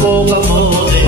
l'amore,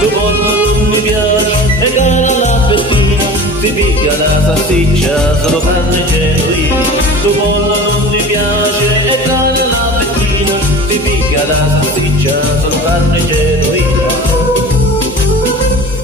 tu pollo non mi piace, e cara la pettina, si picca la salsiccia, solo carne genuina, tu pollo non mi piace, e cara la pettina, si picca la salsiccia, solo carne genuina.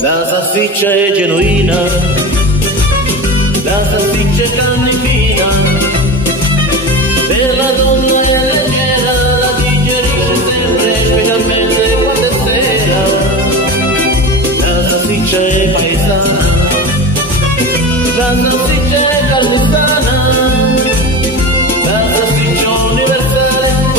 La salsiccia è genuina,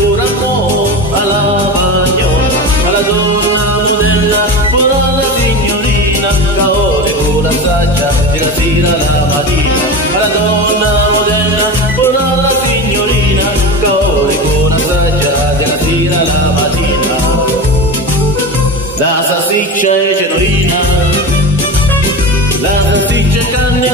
por amor la la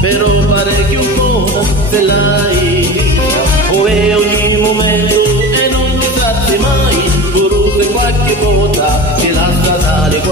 però parecchio buona se l'hai vista. O è ogni momento e non ti tratti mai, pure qualche volta che la statale.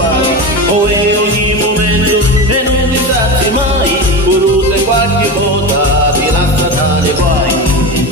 O è ogni momento e non ti tratti mai, pure qualche volta che la statale guai.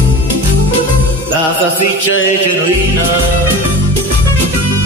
La salsiccia è genuina,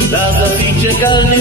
la salsiccia è carne